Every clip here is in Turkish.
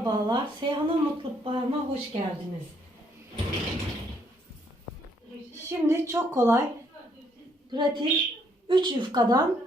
Merhabalar, Seyhan'ın Mutfağı'na hoş geldiniz. Şimdi çok kolay, pratik 3 yufkadan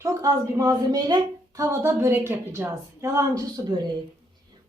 çok az bir malzemeyle tavada börek yapacağız. Yalancı su böreği.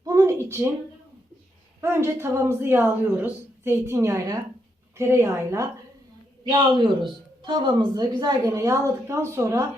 Bunun için önce tavamızı yağlıyoruz. Zeytinyağıyla, tereyağıyla yağlıyoruz. Tavamızı güzel gene yağladıktan sonra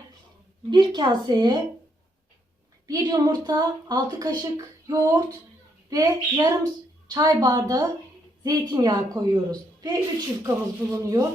bir kaseye bir yumurta, 6 kaşık yoğurt ve yarım çay bardağı zeytinyağı koyuyoruz. Ve 3 yufkamız bulunuyor.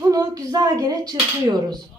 Bunu güzel gene çırpıyoruz.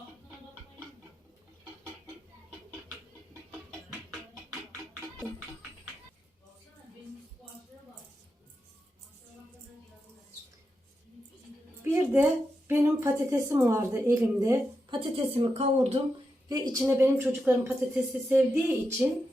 Bir de benim patatesim vardı elimde. Patatesimi kavurdum ve içine benim çocuklarım patatesi sevdiği için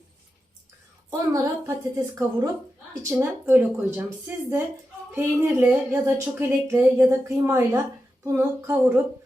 onlara patates kavurup içine öyle koyacağım. Siz de peynirle ya da çökelekle ya da kıymayla bunu kavurup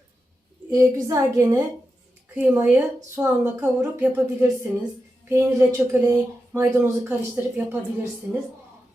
e, güzel gene kıymayı soğanla kavurup yapabilirsiniz. Peynirle çökeleği maydanozu karıştırıp yapabilirsiniz.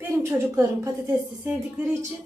Benim çocuklarım patatesi sevdikleri için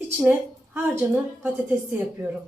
içine harcanı patatesli yapıyorum.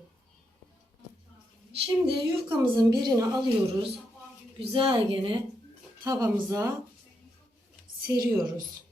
Şimdi yufkamızın birini alıyoruz. Güzel gene tavamıza seriyoruz.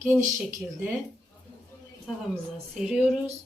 Geniş şekilde tavamıza seriyoruz.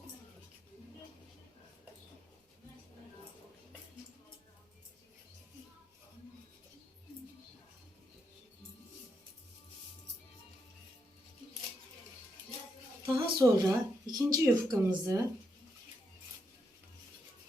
Daha sonra ikinci yufkamızı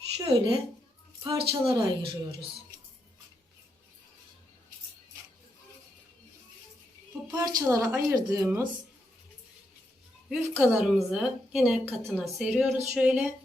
şöyle parçalara ayırıyoruz. Parçalara ayırdığımız yufkalarımızı yine katına seriyoruz şöyle.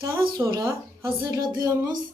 Daha sonra hazırladığımız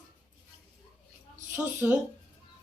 sosu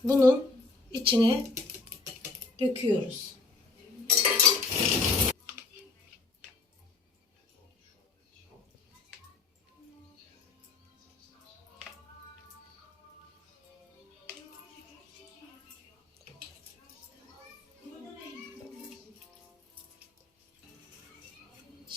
bunun içine döküyoruz.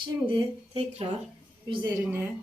Şimdi tekrar üzerine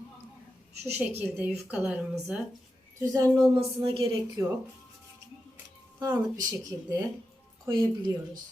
şu şekilde yufkalarımızı düzenli olmasına gerek yok. Dağınık bir şekilde koyabiliyoruz.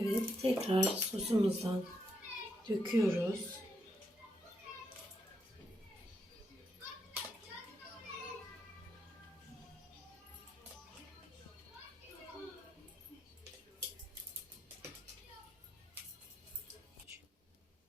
Evet, tekrar sosumuzdan döküyoruz.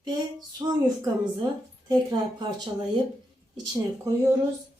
Ve son yufkamızı tekrar parçalayıp içine koyuyoruz.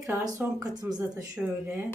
Tekrar son katımıza da şöyle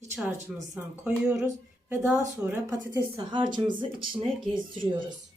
iç harcımızdan koyuyoruz ve daha sonra patatesli harcımızı içine gezdiriyoruz.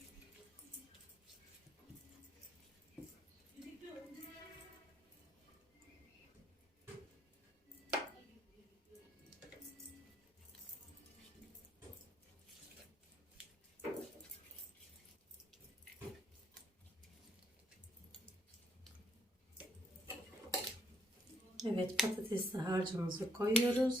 Evet patatesli harcımızı koyuyoruz.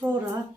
Sonra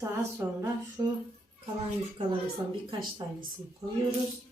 daha sonra şu kalan yufkalarımızdan birkaç tanesini koyuyoruz.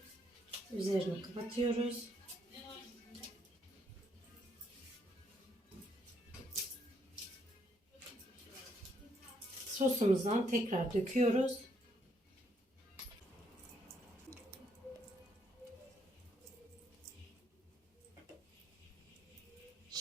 Üzerini kapatıyoruz. Sosumuzdan tekrar döküyoruz.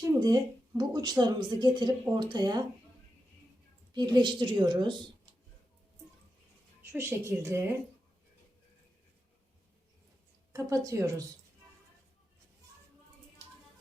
Şimdi bu uçlarımızı getirip ortaya birleştiriyoruz. Şu şekilde kapatıyoruz.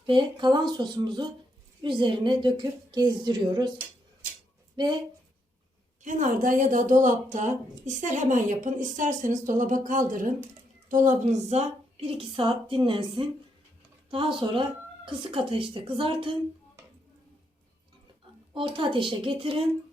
Ve kalan sosumuzu üzerine döküp gezdiriyoruz. Ve kenarda ya da dolapta ister hemen yapın isterseniz dolaba kaldırın. Dolabınızda 1-2 saat dinlensin. Daha sonra kısık ateşte kızartın. Orta ateşe getirin.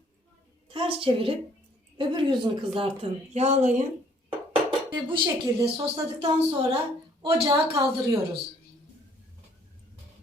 Ters çevirip öbür yüzünü kızartın. Yağlayın. Ve bu şekilde sosladıktan sonra ocağa kaldırıyoruz.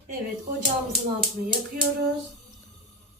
Evet ocağımızın altını yakıyoruz.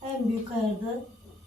En büyük ayarda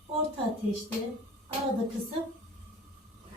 orta ateşte arada kısıp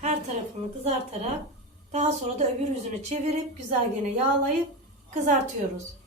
her tarafını kızartarak daha sonra da öbür yüzünü çevirip güzel gene yağlayıp kızartıyoruz.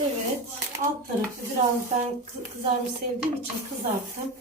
Evet alt tarafı biraz ben kı- kızarmış sevdiğim için kızarttım.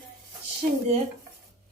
Şimdi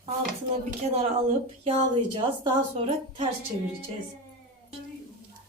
altına bir kenara alıp yağlayacağız. Daha sonra ters çevireceğiz.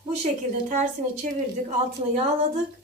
Bu şekilde tersini çevirdik, altını yağladık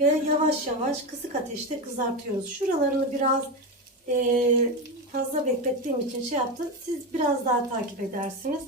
ve yavaş yavaş kısık ateşte kızartıyoruz. Şuralarını biraz eee, fazla beklettiğim için şey yaptım. Siz biraz daha takip edersiniz.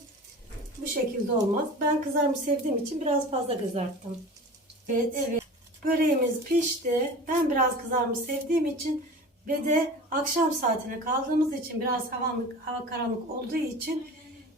Bu şekilde olmaz. Ben kızarmış sevdiğim için biraz fazla kızarttım. Evet, evet. Böreğimiz pişti. Ben biraz kızarmış sevdiğim için ve de akşam saatine kaldığımız için biraz havanlık, hava karanlık olduğu için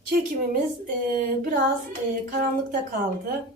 çekimimiz eee, biraz eee, karanlıkta kaldı.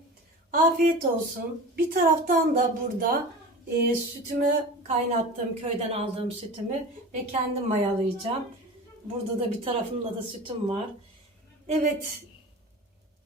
Afiyet olsun. Bir taraftan da burada eee, sütümü kaynattım. Köyden aldığım sütümü ve kendim mayalayacağım. Burada da bir tarafımda da sütüm var. Evet.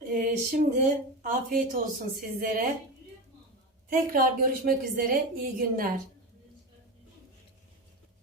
eee, şimdi afiyet olsun sizlere. Tekrar görüşmek üzere. İyi günler.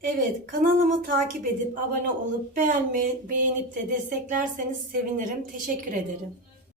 Evet, kanalımı takip edip abone olup beğenmeyi, beğenip de desteklerseniz sevinirim. Teşekkür ederim.